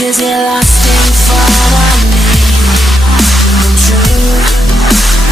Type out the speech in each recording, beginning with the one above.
Cause you're lost in front of me? I'm true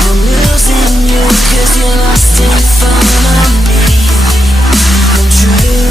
I'm losing you Cause you're lost in front of me. I'm true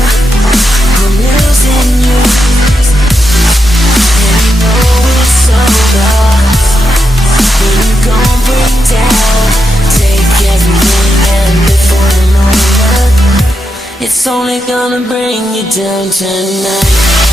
I'm losing you. And you know it's over When you gon' break down Take everything and live for the moment It's only gonna bring you down tonight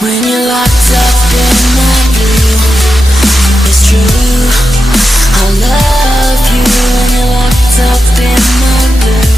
When you're locked up in my blue It's true. I love you when you're locked up in my blue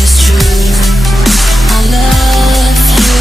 It's true. I love you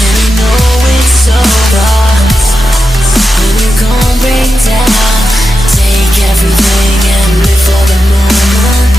And you know it's over. When you gon' break down Take everything and live for the moment.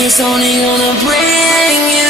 It's only gonna bring you